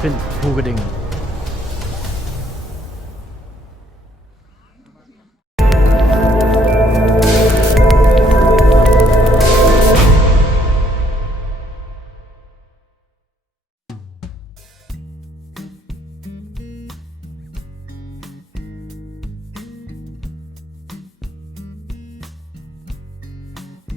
ขึ้น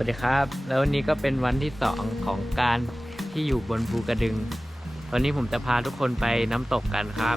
วัสดีครับ แล้ววันนี้ก็เป็นวันที่สองของการที่อยู่บนภูกระดึง วันนี้ผมจะพาทุกคนไปน้ำตกกันครับ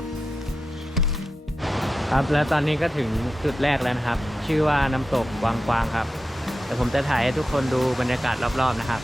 ครับแล้วตอนนี้ก็ถึงจุดแรกแล้วนะครับ ชื่อว่าน้ำตกกวางกวางครับ แต่ผมจะถ่ายให้ทุกคนดูบรรยากาศรอบๆนะครับ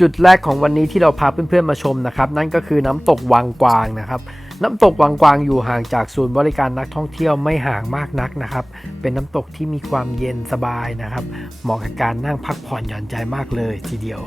จุดแรกของวันนี้ที่เราพาเพื่อนๆมาชมนะครับ นั่นก็คือน้ำตกวังกวางนะครับ น้ำตกวังกวางอยู่ห่างจากศูนย์บริการนักท่องเที่ยวไม่ห่างมากนักนะครับ เป็นน้ำตกที่มีความเย็นสบายนะครับ เหมาะกับการนั่งพักผ่อนหย่อนใจมากเลยทีเดียว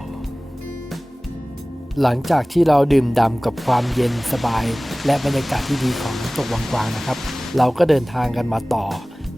หลังจากที่เราดื่มด่ำกับความเย็นสบาย และบรรยากาศที่ดีของน้ำตกวังกวางนะครับ เราก็เดินทางกันมาต่อ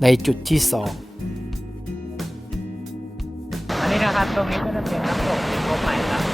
ในจุดที่สองอันนี้นะครับตรงนี้ก็จะเป็นน้ำตกที่พบใหม่ครับ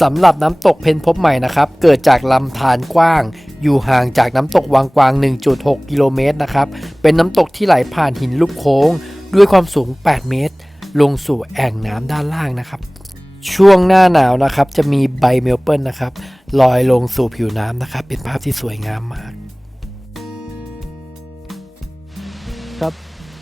สำหรับน้ำตกเพนพบใหม่นะครับ เกิดจากลำธารกว้าง อยู่ห่างจากน้ำตกวังกวาง 1.6 กิโลเมตรนะครับ เป็นน้ำตกที่ไหลผ่านหินลูกโค้ง ด้วยความสูง 8 เมตร ลงสู่แอ่งน้ำด้านล่างนะครับ ช่วงหน้าหนาวนะครับ จะมีใบเมลเปิลนะครับลอยลงสู่ผิวน้ำนะครับ เป็นภาพที่สวยงามมากครับ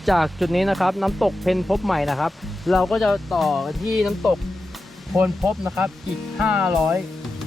จากจุดนี้นะครับน้ำตกเพนพบใหม่นะครับ เราก็จะต่อที่น้ำตก โพนพบนะครับอีก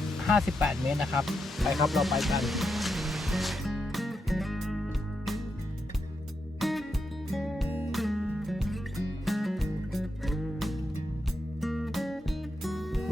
558 เมตรนะครับ ไปครับเราไปกัน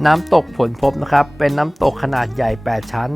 น้ำตกผลพบนะครับ เป็นน้ำตกขนาดใหญ่ 8 ชั้น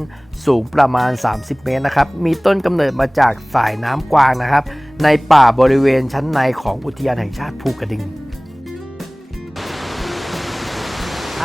สูงประมาณ 30 เมตรนะครับ มีต้นกำเนิดมาจากสายน้ำกวางนะครับ ในป่าบริเวณชั้นในของอุทยานแห่งชาติภูกระดึง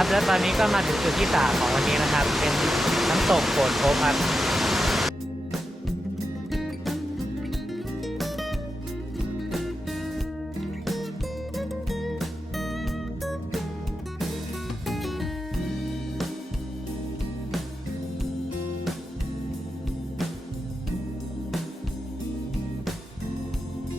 ครับ และตอนนี้ก็มาถึงจุดที่ 3 ของวันนี้นะครับ เป็นน้ำตกโขนพบครับ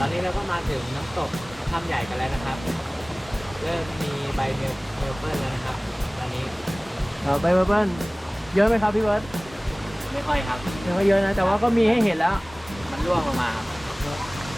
ตอนนี้เราก็มาถึงน้ำตกถ้ำใหญ่กันแล้วนะครับ เริ่มมีใบเมลเมลเปิลแล้วนะครับ ตอนนี้ครับไปเบิร์นเยอะไหมครับพี่เบิร์ตไม่ค่อยครับยังไม่เยอะนะ แต่ว่าก็มีให้เห็นแล้ว มันร่วงลงมาครับ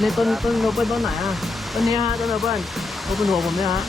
ในต้นต้นโนเปิลต้นไหนอะต้นนี้ฮะต้นโนเปิลโนเปิลหัวผมเนี่ยฮะ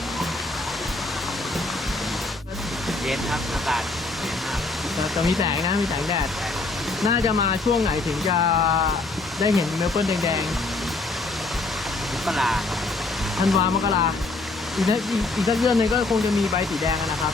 เย็นครับอากาศเย็นมากแต่แต่มีแสงนะมีแสงแดดน่าจะมาช่วงไหนถึงจะได้เห็นเมลเปิลแดงม กราครับๆธันวามกราอีกสักอีกอีกสักเดือนหนึงก็คงจะมีใบสีแดงอะนะครับ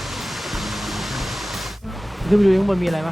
ขึ้นไปดูข้างบนมีอะไรไหม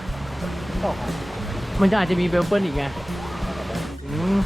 มันจะอาจจะมีเมลเปิลอีกไงอืม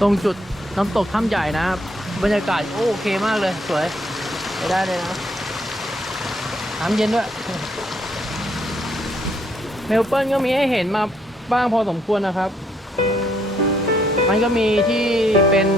ตรงจุดน้ำตกถ้ำใหญ่นะครับบรรยากาศโอเคมากเลยสวยไปได้เลยนะน้ำเย็นด้วยเมลเปิลก็มีให้เห็นมาบ้างพอสมควรนะครับ มันก็มีที่เป็น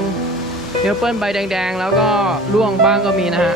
เมลเปิลใบแดงๆ แล้วก็ร่วงบ้างก็มีนะฮะ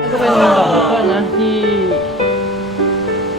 นั่ก็เป็นดอกเมลเปิลนะที่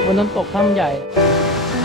บนน้ำตกถ้ำใหญ่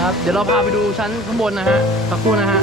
ครับ เดี๋ยวเราพาไปดูชั้นข้างบนนะฮะสักครู่นะฮะ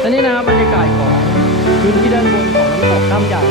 และนี่นะครับบรรยากาศของพื้นที่ด้านบนของน้ำตกถ้ำใหญ่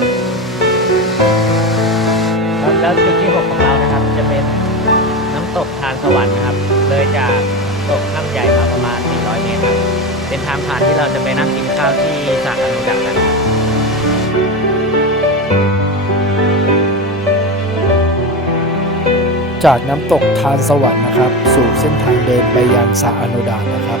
จากน้ำตกทานสวรรค์นะครับ สู่เส้นทางเดินไปยังสระอนุดาตนะครับ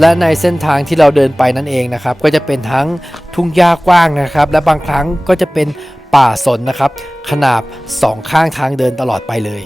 และในเส้นทางที่เราเดินไปนั่นเองนะครับ ก็จะเป็นทั้งทุ่งหญ้ากว้างนะครับ และบางครั้งก็จะเป็นป่าสนนะครับ ขนาบสองข้างทางเดินตลอดไปเลย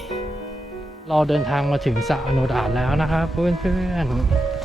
เราเดินทางมาถึงสระอนุดาตแล้วนะครับเพื่อน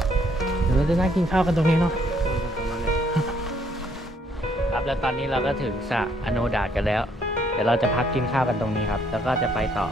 ๆเดี๋ยวเราจะนั่งกินข้าวกันตรงนี้เนาะครับแล้วตอนนี้เราก็ถึงสระอโนดาตกันแล้ว เดี๋ยวเราจะพักกินข้าวกันตรงนี้ครับ แล้วก็จะไปต่อ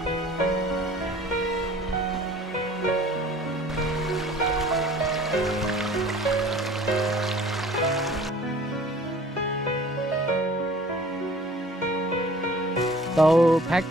เราแพ็ค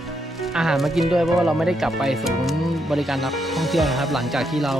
อาหารมากินด้วยเพราะว่าเราไม่ได้กลับไปศูนย์บริการนักท่องเที่ยวนะครับ หลังจากที่เรา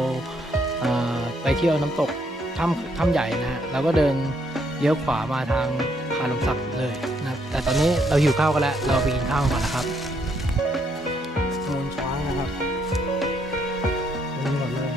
เอ่อไปเที่ยวน้ำตกถ้ำถ้ำใหญ่นะฮะเราก็เดินเลี้ยวขวามาทางพาลมศักดิ์เลย แต่ตอนนี้เราหิวข้าวกันแล้ว เราไปกินข้าวก่อนนะครับมูลช้างนะครับนี่หมดเลย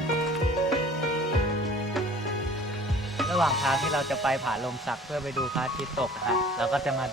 ระหว่างทางที่เราจะไปผาลมสักเพื่อไปดูพระอาทิตย์ตกนะครับเราก็จะมา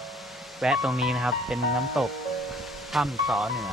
แวะตรงนี้นะครับ เป็นน้ำตกถ้ำสอเหนือ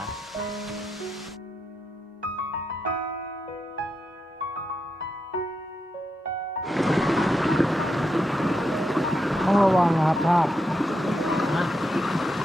ต้องระวังนะครับทาก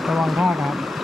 ระวังทาครับ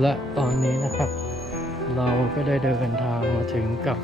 และตอนนี้นะครับ เราก็ได้เดินทางมาถึงกับ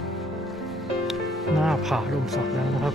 หน้าผาลมสักแล้วนะครับ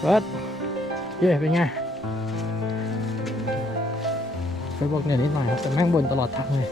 เบิร์ดเย่เป็นไงไปบอกเหนื่อยนิดหน่อยครับ แต่แม่งบนตลอดทางเลย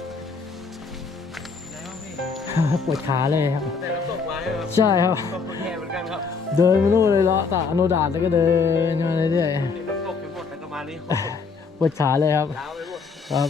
ปวดขาเลยครับ แต่น้ำตกไว้ครับใช่ครับแย่เหมือนกันครับ เดินมานู่นเลยเลาะตะอนุดาตแล้วก็เดินมาเรื่อยน้ำตกไปหมดแต่ก็มานี่ๆปวดขาเลยครับล้าวไปหมดครับ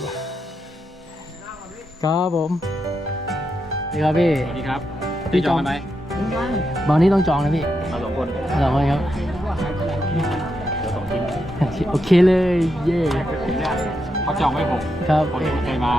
ครับผมนี่ครับพี่ สวัสดีครับพี่จองไหมบางนี้ต้องจองนะพี่มาสองคนเราไว้ครับเราสองทีมโอเคเลย เย่เขาจองไว้ผมครับคนที่เคยมา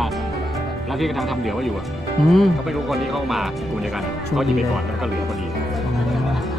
แล้วพี่กำลังทำเหลือไว้อยู่อะอืมเขาไม่รู้คนที่เข้ามากลุ่มเดียวกันเขาหยิบไปก่อนแล้วก็เหลือพอดี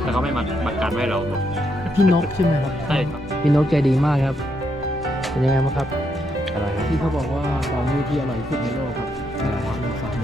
แล้วเขาไม่มาบัตรการไม่ให้เราพี่นกใช่ไหมครับใช่ครับพี่นกใจดีมากครับเป็นยังไงบ้างครับอะไรครับที่เขาบอกว่าบราวนี่ที่อร่อยที่สุดในโลกครับความเป็ นสองเ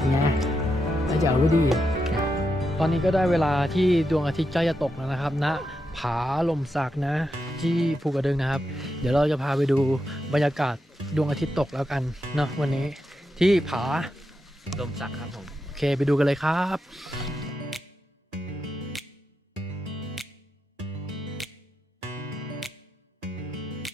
ป็นไงน่าจะเอาไว้ดี ตอนนี้ก็ได้เวลาที่ดวงอาทิตย์ใกล้จะตกแล้วนะครับณผาลมสักนะ ที่ภูกระดึงนะครับ เดี๋ยวเราจะพาไปดูบรรยากาศดวงอาทิตย์ตกแล้วกันเนาะวันนี้ที่ผาลมสักครับผม โอเคไปดูกันเลยครับ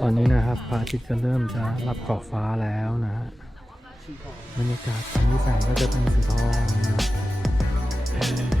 ตอนนี้นะครับพระอาทิตย์ก็เริ่มจะรับขอบฟ้าแล้วนะฮะบรรยากาศตอนนี้แสงก็จะเป็นสีทองนะ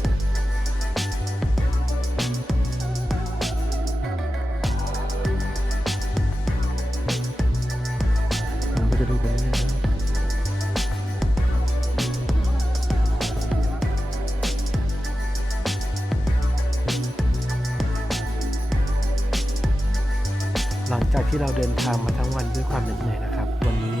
ลังจากที่เราเดินทางมาทั้งวันด้วยความเหน็ดเหนื่อยนะครับ วันนี้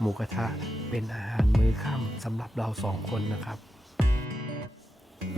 หมูกระทะเป็นอาหารมื้อค่ำสำหรับเราสองคนนะครับ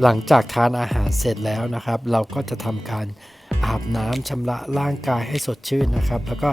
หลังจากทานอาหารเสร็จแล้วนะครับ เราก็จะทำการอาบน้ำชำระร่างกายให้สดชื่นนะครับ แล้วก็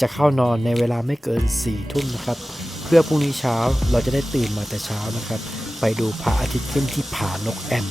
จะเข้านอนในเวลาไม่เกิน4ี่ทุ่มนะครับ เพื่อพรุ่งนี้เช้าเราจะได้ตื่นมาแต่เช้านะครับ ไปดูพระอาทิตย์ขึ้นที่ผานกแอ่น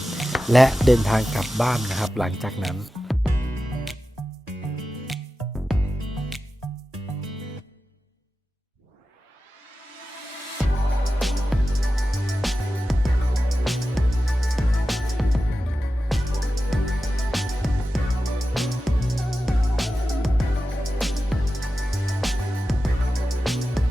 และเดินทางกลับบ้านนะครับ หลังจากนั้น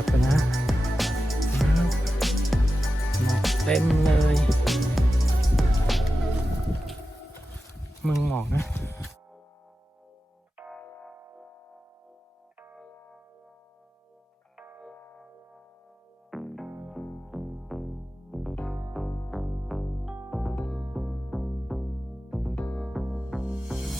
จับกันนะหมอกเต็มเลย เมืองหมอกนะ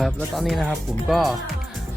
ครับ แล้วตอนนี้นะครับผมก็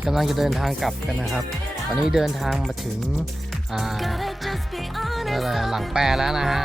กำลังจะเดินทางกลับกันนะครับ ตอนนี้เดินทางมาถึงอะไรหลังแปรแล้วนะฮะ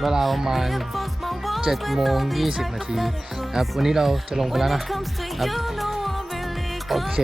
เวลาประมาณ7โมง20 นาทีนะครับ วันนี้เราจะลงไปแล้วนะครับ โอเค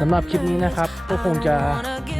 สำหรับคลิปนี้นะครับ ก็คงจะ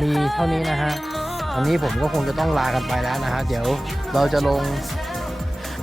มีเท่านี้นะฮะวันนี้ผมก็คงจะต้องลากันไปแล้วนะฮะ เดี๋ยวเราจะลง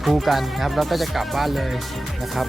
ภูกันนะครับ แล้วก็จะกลับบ้านเลยนะครับ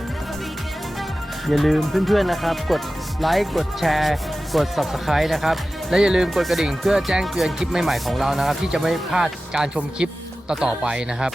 อย่าลืมเพื่อนๆนะครับ กดไลค์กดแชร์ กด subscribe นะครับ และอย่าลืมกดกระดิ่งเพื่อแจ้งเตือนคลิปใหม่ๆของเรานะครับ ที่จะไม่พลาดการชมคลิปต่อๆไปนะครับ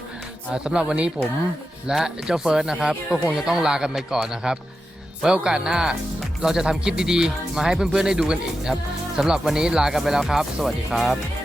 สำหรับวันนี้ผมและเจ้าเฟิร์สนะครับ ก็คงจะต้องลากันไปก่อนนะครับ ไว้โอกาสหน้าเราจะทำคลิปดีๆ มาให้เพื่อนๆได้ดูกันอีกนะครับสำหรับวันนี้ลากันไปแล้วครับ สวัสดีครับ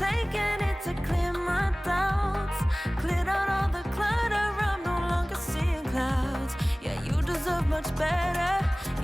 taking it to clear my doubts. Cleared out all the clutter, I'm no longer seeing clouds. Yeah, you deserve much better.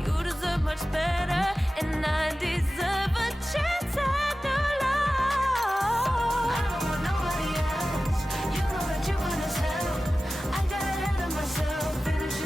You deserve much better, and I deserve.